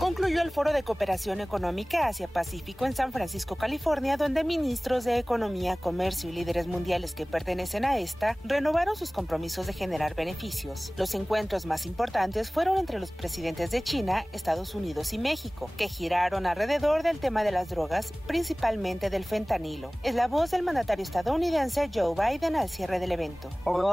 concluyó el Foro de Cooperación Económica Asia-Pacífico en San Francisco, California, donde ministros de Economía, Comercio y líderes mundiales que pertenecen a esta renovaron sus compromisos de generar beneficios. Los encuentros más importantes fueron entre los presidentes de China, Estados Unidos y México, que giraron alrededor del tema de las drogas, principalmente del fentanilo. Es la voz del mandatario estadounidense Joe Biden al cierre del evento.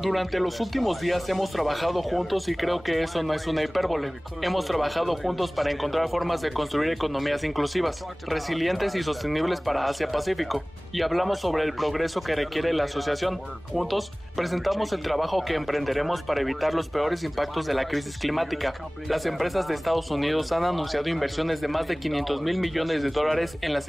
Durante los últimos días hemos trabajado juntos y creo que eso no es una hipérbole. Hemos trabajado juntos para encontrar formas de construir economías inclusivas, resilientes y sostenibles para Asia-Pacífico. Y hablamos sobre el progreso que requiere la asociación. Juntos, presentamos el trabajo que emprenderemos para evitar los peores impactos de la crisis climática. Las empresas de Estados Unidos han anunciado inversiones de más de 500 mil millones de dólares en las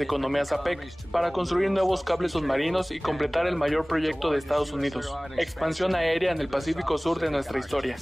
economías APEC para construir nuevos cables submarinos y completar el mayor proyecto de Estados Unidos, expansión aérea en el Pacífico Sur de nuestra historia.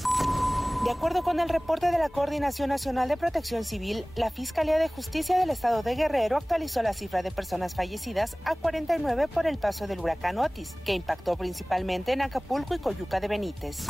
De acuerdo con el reporte de la Coordinación Nacional de Protección Civil, la Fiscalía de Justicia del Estado de Guerrero actualizó la cifra de personas fallecidas a 49 por el paso del huracán Otis, que impactó principalmente en Acapulco y Coyuca de Benítez.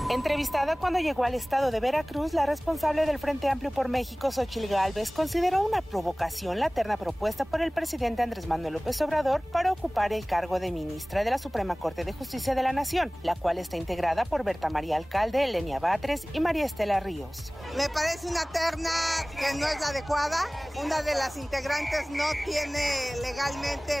Entrevistada cuando llegó al estado de Veracruz, la responsable del Frente Amplio por México, Xochil Gálvez, consideró una provocación la terna propuesta por el presidente Andrés Manuel López Obrador para ocupar el cargo de ministra de la Suprema Corte de Justicia de la Nación, la cual está integrada por Berta María Alcalde, Lenia Batres y María Estela Ríos. Me parece una terna que no es adecuada. Una de las integrantes no tiene legalmente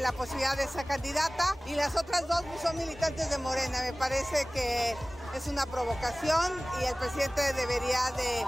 la posibilidad de ser candidata y las otras dos son militantes de Morena. Me parece que es una provocación y el presidente debería de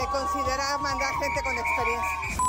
reconsiderar mandar gente con experiencia.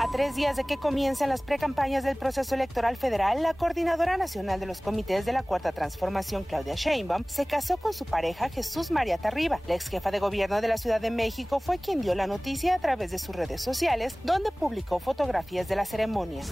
A tres días de que comiencen las precampañas del proceso electoral federal, la coordinadora nacional de los comités de la Cuarta Transformación, Claudia Sheinbaum, se casó con su pareja Jesús María Tarriba. La ex jefa de gobierno de la Ciudad de México fue quien dio la noticia a través de sus redes sociales, donde publicó fotografías de la ceremonia.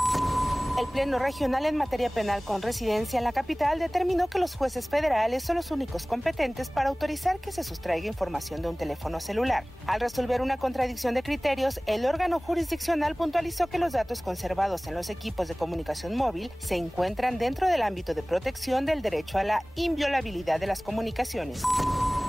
El Pleno Regional en materia penal con residencia en la capital determinó que los jueces federales son los únicos competentes para autorizar que se sustraiga información de un teléfono celular. Al resolver una contradicción de criterios, el órgano jurisdiccional puntualizó que los datos conservados en los equipos de comunicación móvil se encuentran dentro del ámbito de protección del derecho a la inviolabilidad de las comunicaciones.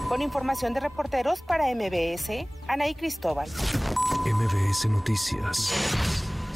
Con información de reporteros para MBS, Anaí Cristóbal. MBS Noticias.